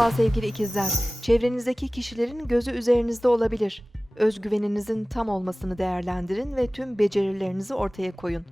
Merhaba sevgili ikizler. Çevrenizdeki kişilerin gözü üzerinizde olabilir. Özgüveninizin tam olmasını değerlendirin ve tüm becerilerinizi ortaya koyun.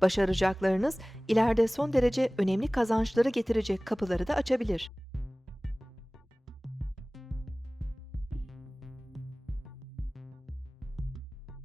Başaracaklarınız ileride son derece önemli kazançları getirecek kapıları da açabilir.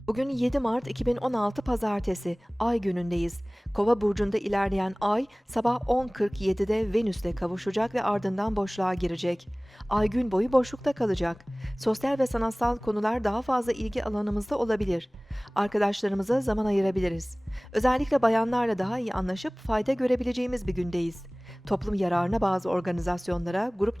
Bugün 7 Mart 2016 Pazartesi, Ay günündeyiz. Kova burcunda ilerleyen Ay sabah 10.47'de Venüs'le kavuşacak ve ardından boşluğa girecek. Ay gün boyu boşlukta kalacak. Sosyal ve sanatsal konular daha fazla ilgi alanımızda olabilir. Arkadaşlarımıza zaman ayırabiliriz. Özellikle bayanlarla daha iyi anlaşıp fayda görebileceğimiz bir gündeyiz. Toplum yararına bazı organizasyonlara, grup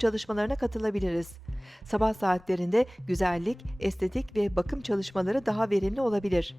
çalışmalarına katılabiliriz. Sabah saatlerinde güzellik, estetik ve bakım çalışmaları daha verimli olabilir.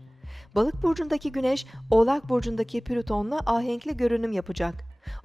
Balık burcundaki Güneş, Oğlak burcundaki Plüton'la ahenkli görünüm yapacak.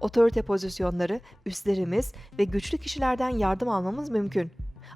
Otorite pozisyonları, üstlerimiz ve güçlü kişilerden yardım almamız mümkün.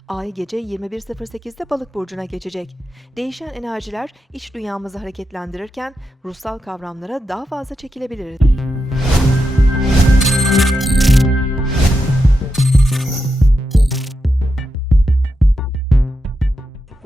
Ay gece 21.08'de Balık burcuna geçecek. Değişen enerjiler iç dünyamızı hareketlendirirken ruhsal kavramlara daha fazla çekilebiliriz.